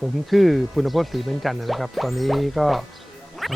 ผมชื่อปุณพจน์ศรีเบญจันทร์นะครับ ตอนนี้ก็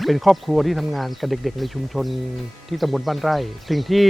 เป็นครอบครัวที่ทำงานกับเด็ก ๆ ในชุมชนที่ตำบลบ้านไร่ สิ่งที่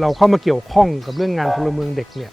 เราเข้ามาเกี่ยวข้องกับเรื่องงานพลเมืองเด็กเนี่ย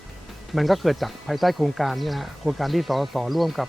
มันก็เกิดจากภายใต้โครงการเนี่ยนะฮะโครงการที่สสร่วมกับ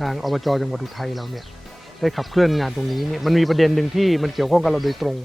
ทางอบจจังหวัดอุทัยเราเนี่ยได้ขับเคลื่อนงานตรงนี้เนี่ยมันมีประเด็นหนึ่งที่มันเกี่ยวข้องกับเราโดยตรง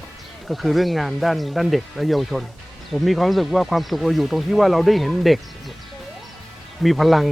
ก็คือเรื่องงานด้านด้านเด็กและเยาวชน ผมมีความรู้สึกว่าความสุขเราอยู่ตรงที่ว่าเราได้เห็นเด็ก มีพลัง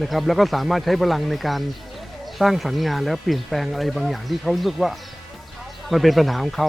นะครับแล้วก็สามารถใช้พลังในการสร้างสรรค์งานแล้วเปลี่ยนแปลงอะไรบางอย่างที่เขารู้สึกว่ามันเป็นปัญหาของเขา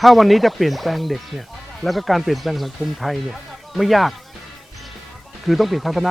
ถ้าวันนี้จะเปลี่ยนแปลงเด็กเนี่ยแล้วก็การเปลี่ยนแปลงสังคมไทยเนี่ยไม่ยาก คือต้องเปลี่ยนทัศน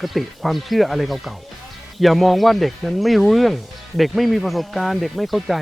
คติความเชื่ออะไรเก่าๆอย่ามองว่าเด็กนั้นไม่รู้เรื่อง เด็กไม่มีประสบการณ์ เด็กไม่เข้าใจ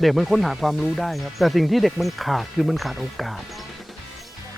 เด็กมันค้นหาความรู้ได้ครับ แต่สิ่งที่เด็กมันขาดคือมันขาดโอกาส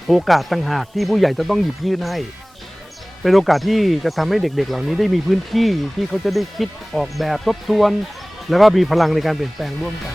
โอกาสต่างหากที่ผู้ใหญ่จะต้องหยิบยื่นให้ เป็นโอกาสที่จะทำให้เด็กๆเหล่านี้ได้มีพื้นที่ที่เขาจะได้คิดออกแบบทบทวน แล้วก็มีพลังในการเปลี่ยนแปลงร่วมกัน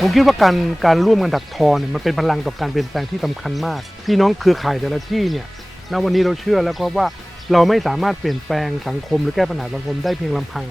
ผมคิดว่าการการร่วมกันถักทอเนี่ยมันเป็นพลังต่อการเปลี่ยนแปลงที่สำคัญมาก พี่น้องเครือข่ายแต่ละที่เนี่ยณวันนี้เราเชื่อแล้วก็ว่า เราไม่สามารถเปลี่ยนแปลงสังคมหรือแก้ปัญหาสังคมได้เพียงลำพัง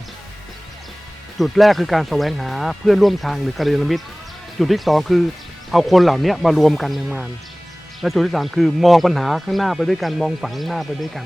จุดแรกคือการแสวงหาเพื่อนร่วมทางหรือกัลยาณมิตร จุดที่สองคือเอาคนเหล่านี้มารวมกันในงาน และจุดที่สามคือมองปัญหาข้างหน้าไปด้วยกันมองฝันข้างหน้าไปด้วยกัน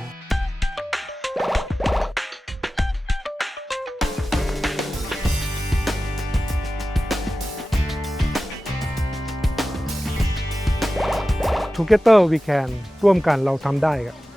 Together we can ร่วมกันเราทำได้ครับ